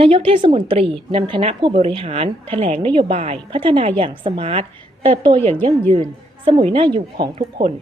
นายกเทศมนตรีนำคณะผู้บริหารแถลงนโยบาย พัฒนาอย่างสมาร์ท เติบโตอย่างยั่งยืน สมุยหน้าอยู่ของทุกคน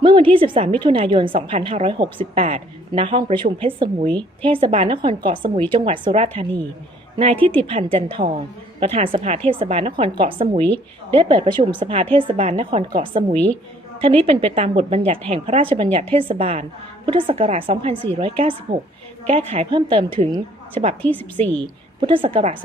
เมื่อวันที่ 13 มิถุนายน 2568 ณ ห้องประชุมเพชรสมุย เทศบาลนครเกาะสมุยจังหวัดสุราษฎร์ธานี นายทิติพันธ์จันทอง ประธานสภาเทศบาลนครเกาะสมุย ได้เปิดประชุมสภาเทศบาลนครเกาะสมุยทั้งนี้เป็นไปตามบทบัญญัติแห่งพระราชบัญญัติเทศบาล พุทธศักราช 2496 แก้ไขเพิ่มเติมถึง ฉบับที่ 14 พุทธศักราช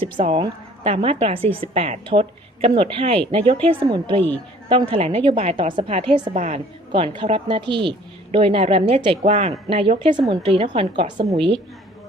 2562 ตามมาตรา 48 ทศกำหนดให้นายกเทศมนตรี ต้องแถลงนโยบายต่อสภาเทศบาลก่อนเข้ารับหน้าที่ โดยนายแรมเนตใจกว้าง นายกเทศมนตรีนครเกาะสมุย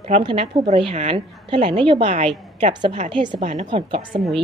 พร้อมคณะผู้บริหารแถลงนโยบายกับสภาเทศบาลนครเกาะสมุย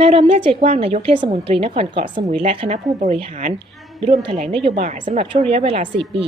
นายรำเนตใจกว้างนายกเทศมนตรีนครเกาะสมุยและคณะผู้บริหาร ร่วมแถลงนโยบายสำหรับช่วงระยะเวลา 4 ปี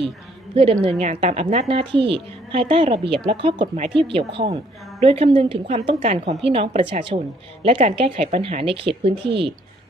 เพื่อดำเนินงานตามอำนาจหน้าที่ ภายใต้ระเบียบและข้อกฎหมายที่เกี่ยวข้อง โดยคำนึงถึงความต้องการของพี่น้องประชาชน และการแก้ไขปัญหาในเขตพื้นที่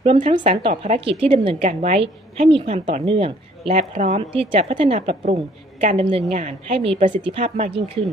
รวมทั้งสารต่อภารกิจที่ดำเนินการไว้ ให้มีความต่อเนื่อง และพร้อมที่จะพัฒนาปรับปรุง การดำเนินงานให้มีประสิทธิภาพมากยิ่งขึ้น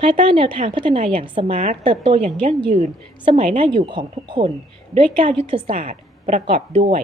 ภายใต้แนวทางพัฒนาอย่างสมาร์ทเติบโตอย่างยั่งยืน สมัยหน้าอยู่ของทุกคน ด้วย9ยุทธศาสตร์ ประกอบด้วย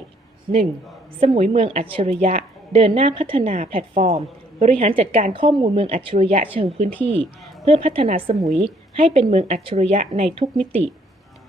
1. สมุยเมืองอัจฉริยะ เดินหน้าพัฒนาแพลตฟอร์ม บริหารจัดการข้อมูลเมืองอัจฉริยะเชิงพื้นที่ เพื่อพัฒนาสมุยให้เป็นเมืองอัจฉริยะในทุกมิติ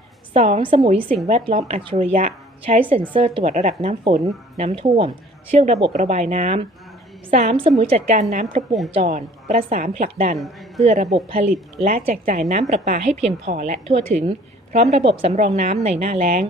2. สมุยสิ่งแวดล้อมอัจฉริยะ ใช้เซ็นเซอร์ตรวจระดับน้ำฝน น้ำท่วม เชื่อมระบบระบายน้ำ 3. สมุยจัดการน้ำครบวงจร ประสานผลักดัน เพื่อระบบผลิตและแจกจ่ายน้ำประปาให้เพียงพอและทั่วถึง พร้อมระบบสำรองน้ำในหน้าแล้ง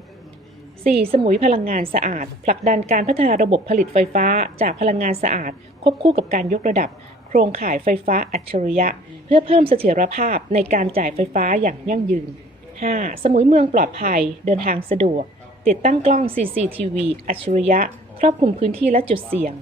4. สมุยพลังงานสะอาด ผลักดันการพัฒนาระบบผลิตไฟฟ้าจากพลังงานสะอาด ควบคู่กับการยกระดับ โครงข่ายไฟฟ้าอัจฉริยะ เพื่อเพิ่มเสถียรภาพในการจ่ายไฟฟ้าอย่างยั่งยืน 5. สมุยเมืองปลอดภัย เดินทางสะดวก ติดตั้งกล้อง CCTV อัจฉริยะ ครอบคลุมพื้นที่และจุดเสี่ยง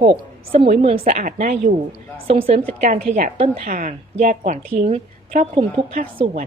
6. สมุยเมืองสะอาดน่าอยู่ ส่งเสริมจัดการขยะต้นทาง แยกก่อนทิ้ง ครอบคลุมทุกภาคส่วน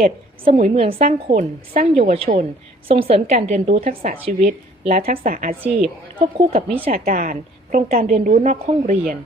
7. สมุยเมืองสร้างคน สร้างเยาวชน ส่งเสริมการเรียนรู้ทักษะชีวิต และทักษะอาชีพ ควบคู่กับวิชาการ โครงการเรียนรู้นอกห้องเรียน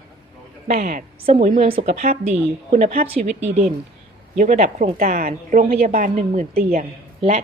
8. สมุยเมืองสุขภาพดี คุณภาพชีวิตดีเด่น ยกระดับโครงการ โรงพยาบาล 10,000 เตียง และ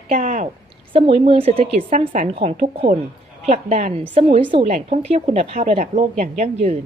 9. สมุยเมืองเศรษฐกิจสร้างสรรค์ของทุกคน ผลักดัน สมุยสู่แหล่งท่องเที่ยวคุณภาพระดับโลกอย่างยั่งยืน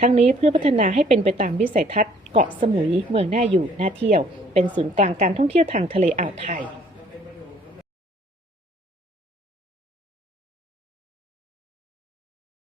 ทั้งนี้เพื่อพัฒนาให้เป็นไปตามวิสัยทัศน์เกาะสมุยเมืองน่าอยู่น่าเที่ยว เป็นศูนย์กลางการท่องเที่ยวทางทะเลอ่าวไทย